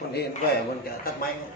con hiền khỏe còn cả thắc manh